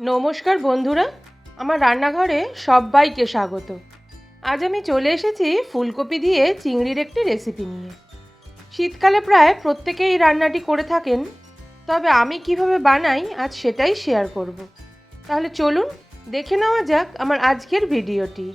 নমস্কার বন্ধুরা, আমার রান্নাঘরে সবাইকে স্বাগত। আজ আমি চলে এসেছি ফুলকপি দিয়ে চিংড়ির একটি রেসিপি নিয়ে। শীতকালে প্রায় প্রত্যেকেই এই রান্নাটি করে থাকেন, তবে আমি কীভাবে বানাই আজ সেটাই শেয়ার করব। তাহলে চলুন, দেখে নেওয়া যাক আমার আজকের ভিডিওটি।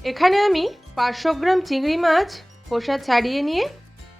এখানে আমি পাঁচশো গ্রাম চিংড়ি মাছ খোসা ছাড়িয়ে নিয়ে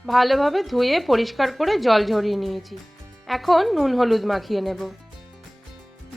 ভালোভাবে ধুয়ে পরিষ্কার করে জল ঝরিয়ে নিয়েছি। এখন নুন হলুদ মাখিয়ে নেব।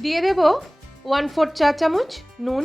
দিয়ে দেব ওয়ান ফোর চা চামচ নুন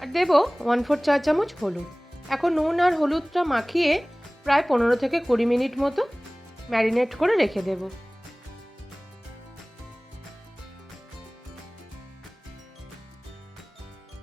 আর দেব ওয়ান ফোর চা চামচ হলুদ। এখন নুন আর হলুদটা মাখিয়ে প্রায় পনেরো থেকে কুড়ি মিনিট মতো ম্যারিনেট করে রেখে দেব।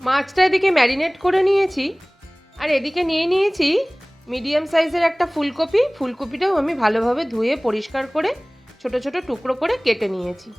মাছটা এদিকে ম্যারিনেট করে নিয়েছি আর এদিকে নিয়ে নিয়েছি মিডিয়াম সাইজের একটা ফুলকপি, ফুলকপিটাও আমি ভালোভাবে ধুয়ে পরিষ্কার করে ছোট ছোট টুকরো করে কেটে নিয়েছি।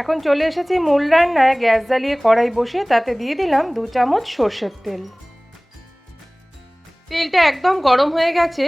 এখন চলে এসেছি মূল রান্নায়, গ্যাস জ্বালিয়ে কড়াই বসে তাতে দিয়ে দিলাম দু চামচ সর্ষের তেল। তেলটা একদম গরম হয়ে গেছে।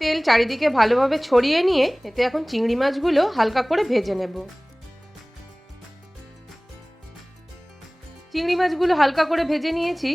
তেল চারিদিকে ভালোভাবে ছড়িয়ে নিয়ে এতে এখন চিংড়ি মাছগুলো হালকা করে ভেজে নেব। চিংড়ি মাছগুলো হালকা করে ভেজে নিয়েছি।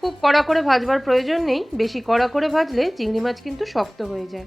খুব কড়া করে ভাজবার প্রয়োজন নেই। বেশি কড়া করে ভাজলে চিংড়ি মাছ কিন্তু শক্ত হয়ে যায়।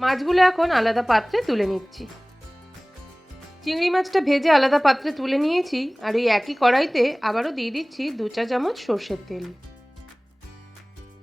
মাছগুলো এখন আলাদা পাত্রে তুলে নিচ্ছি। চিংড়ি মাছটা ভেজে আলাদা পাত্রে তুলে নিয়েছি আর ওই একই কড়াইতে আবারও দিয়ে দিচ্ছি দু চা চামচ সর্ষের তেল।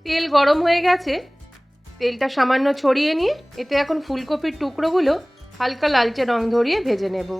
তেল গরম হয়ে গেছে। তেলটা সামান্য ছড়িয়ে নিয়ে এতে এখন ফুলকপির টুকরোগুলো হালকা লালচে রং ধরিয়ে ভেজে নেব।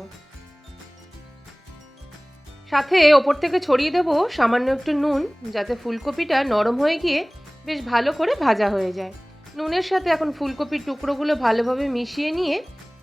সাথে ওপর থেকে ছড়িয়ে দেবো সামান্য একটু নুন, যাতে ফুলকপিটা নরম হয়ে গিয়ে বেশ ভালো করে ভাজা হয়ে যায়। নুনের সাথে এখন ফুলকপির টুকরোগুলো ভালোভাবে মিশিয়ে নিয়ে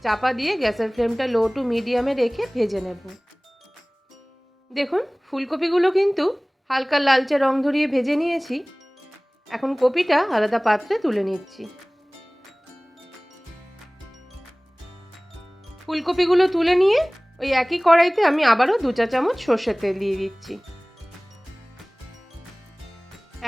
চাপা দিয়ে গ্যাসের ফ্লেমটা লো টু মিডিয়ামে রেখে ভেজে নেব। দেখুন, ফুলকপিগুলো কিন্তু হালকা লালচে রং ধরিয়ে ভেজে নিয়েছি। এখন কপিটা আলাদা পাত্রে তুলে নিচ্ছি। ফুলকপিগুলো তুলে নিয়ে ওই একই কড়াইতে আমি আবারও দু চা চামচ সর্ষের তেল দিয়ে দিচ্ছি।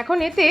এখন এতে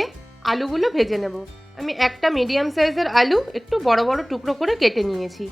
আলুগুলো ভেজে নেব। আমি একটা মিডিয়াম সাইজের আলু একটু বড় বড় টুকরো করে কেটে নিয়েছি।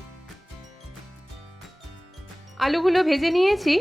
আলুগুলো ভেজে নিয়েছি।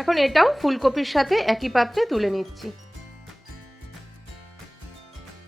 এখন এটাও ফুলকপির সাথে একই পাত্রে তুলে নিচ্ছি।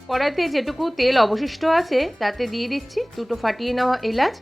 কড়াইতে যেটুকু তেল অবশিষ্ট আছে, তাতে দিয়ে দিচ্ছি দুটো ফাটিয়ে নেওয়া এলাচ,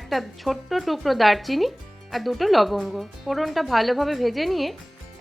একটা ছোট্ট টুকরো দারচিনি আর দুটো লবঙ্গ। ফোড়নটা ভালোভাবে ভেজে নিয়ে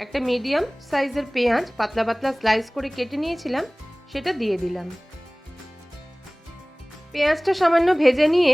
একটা মিডিয়াম সাইজের পেঁয়াজ পাতলা পাতলা স্লাইস করে কেটে নিয়েছিলাম, সেটা দিয়ে দিলাম। পেঁয়াজটা সামান্য ভেজে নিয়ে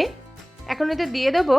এখন এতে দিয়ে দেবো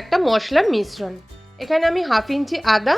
একটা মশলার মিশ্রণ। এখানে আমি হাফ ইঞ্চি আদা,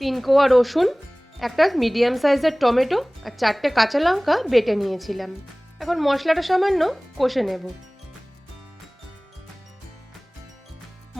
তিন কোয়া রসুন, একটা মিডিয়াম সাইজের টমেটো আর চারটে কাঁচা লঙ্কা বেটে নিয়েছিলাম। এখন মশলাটা সামান্য কষে নেব।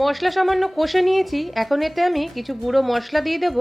মশলা সামান্য কষে নিয়েছি, এখন এতে আমি কিছু গুঁড়ো মশলা দিয়ে দেব।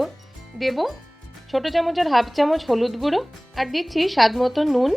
দেব ছোটো চামচের হাফ চামচ হলুদ গুঁড়ো, আর দিচ্ছি স্বাদ মতো নুন।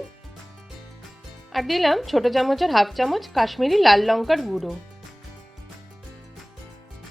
আর দিলাম ছোটো চামচের হাফ চামচ কাশ্মীরি লাল লঙ্কার গুঁড়ো।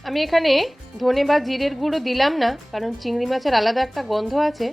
আমি এখানে ধনে বা জিরের গুঁড়ো দিলাম না, কারণ চিংড়ি মাছের আলাদা একটা গন্ধ আছে।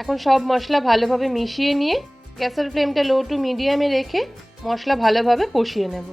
এখন সব মশলা ভালোভাবে মিশিয়ে নিয়ে গ্যাসের ফ্লেমটা লো টু মিডিয়ামে রেখে মশলা ভালোভাবে কষিয়ে নেব।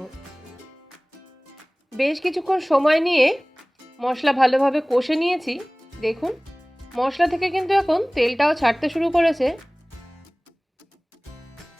বেশ কিছুক্ষণ সময় নিয়ে মশলা ভালোভাবে কষে নিয়েছি। দেখুন, মশলা থেকে কিন্তু এখন তেলটাও ছাড়তে শুরু করেছে।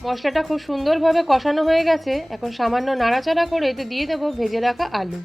মশলাটা খুব সুন্দরভাবে কষানো হয়ে গেছে। এখন সামান্য নাড়াচাড়া করে এতে দিয়ে দেবো ভেজে রাখা আলু।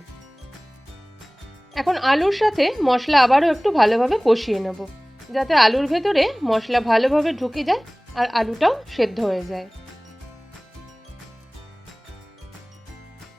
এখন আলুর সাথে মশলা আবারও একটু ভালোভাবে কষিয়ে নেব, যাতে আলুর ভেতরে মশলা ভালোভাবে ঢুকে যায় আর আলুটাও সেদ্ধ হয়ে যায়।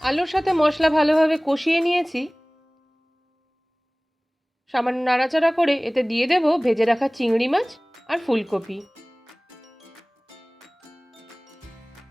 আলুর সাথে মশলা ভালোভাবে কষিয়ে নিয়েছি। সামান্য নাড়াচাড়া করে এতে দিয়ে দেব ভেজে রাখা চিংড়ি মাছ আর ফুলকপি।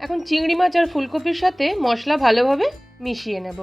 এখন চিংড়ি মাছ আর ফুলকপির সাথে মশলা ভালোভাবে মিশিয়ে নেব।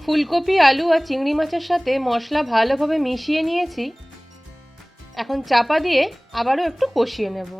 ফুলকপি, আলু আর চিংড়ি মাছের সাথে মশলা ভালোভাবে মিশিয়ে নিয়েছি। এখন চাপা দিয়ে আবারও একটু কষিয়ে নেব,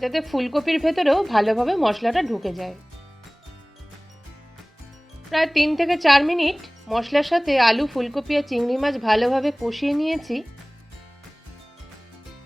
যাতে ফুলকপির ভেতরেও ভালোভাবে মশলাটা ঢুকে যায়। প্রায় তিন থেকে চার মিনিট মশলার সাথে আলু, ফুলকপি আর চিংড়ি মাছ ভালোভাবে কষিয়ে নিয়েছি।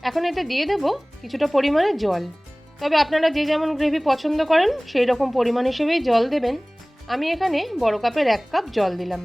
এখন এতে দিয়ে দেব কিছুটা পরিমাণে জল। তবে আপনারা যে যেমন গ্রেভি পছন্দ করেন, সেই রকম পরিমাণ হিসেবেই জল দেবেন। আমি এখানে বড় কাপের এক কাপ জল দিলাম।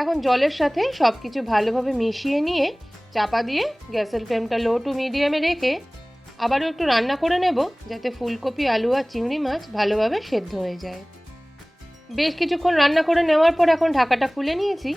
এখন জলের সাথে সব কিছু ভালোভাবে মিশিয়ে নিয়ে চাপা দিয়ে গ্যাসের ফ্লেমটা লো টু মিডিয়ামে রেখে আবারও একটু রান্না করে নেব, যাতে ফুলকপি, আলু আর চিংড়ি মাছ ভালোভাবে সেদ্ধ হয়ে যায়। বেশ কিছুক্ষণ রান্না করে নেওয়ার পর এখন ঢাকাটা খুলে নিয়েছি।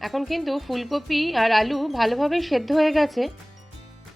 এখন কিন্তু ফুলকপি আর আলু ভালোভাবেই সেদ্ধ হয়ে গেছে।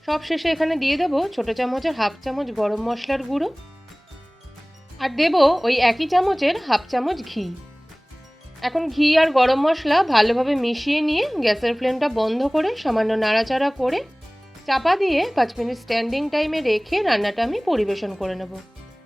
সব শেষে এখানে দিয়ে দেবো ছোটো চামচের হাফ চামচ গরম মশলার গুঁড়ো। আর দেব ওই একই চামচের হাফ চামচ ঘি। এখন ঘি আর গরম মশলা ভালোভাবে মিশিয়ে নিয়ে গ্যাসের ফ্লেমটা বন্ধ করে সামান্য নাড়াচাড়া করে চাপা দিয়ে পাঁচ মিনিট স্ট্যান্ডিং টাইমে রেখে রান্নাটা আমি পরিবেশন করে নেব।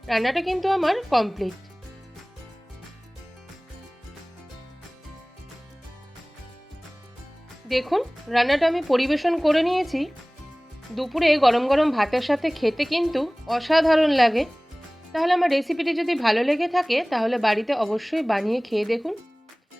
রান্নাটা কিন্তু আমার কমপ্লিট। দেখুন, রান্নাটা আমি পরিবেশন করে নিয়েছি। দুপুরে গরম গরম ভাতের সাথে খেতে কিন্তু অসাধারণ লাগে। তাহলে আমার রেসিপিটি যদি ভালো লেগে থাকে, তাহলে বাড়িতে অবশ্যই বানিয়ে খেয়ে দেখুন।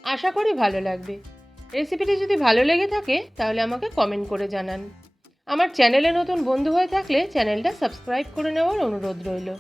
আশা করি ভালো লাগবে। রেসিপিটি যদি ভালো লেগে থাকে, তাহলে আমাকে কমেন্ট করে জানান। আমার চ্যানেলে নতুন বন্ধু হয়ে থাকলে চ্যানেলটা সাবস্ক্রাইব করে নেওয়ার অনুরোধ রইল।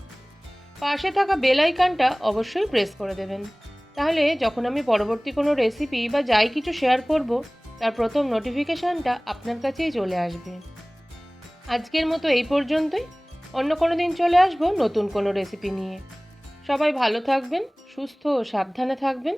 পাশে থাকা বেল আইকনটা অবশ্যই প্রেস করে দেবেন। তাহলে যখন আমি পরবর্তী কোনো রেসিপি বা যাই কিছু শেয়ার করব তার প্রথম নোটিফিকেশানটা আপনার কাছেই চলে আসবে। আজকের মতো এই পর্যন্তই। অন্য কোনো দিন চলে আসব নতুন কোনো রেসিপি নিয়ে। সবাই ভালো থাকবেন, সুস্থ ও সাবধানে থাকবেন।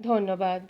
ধন্যবাদ।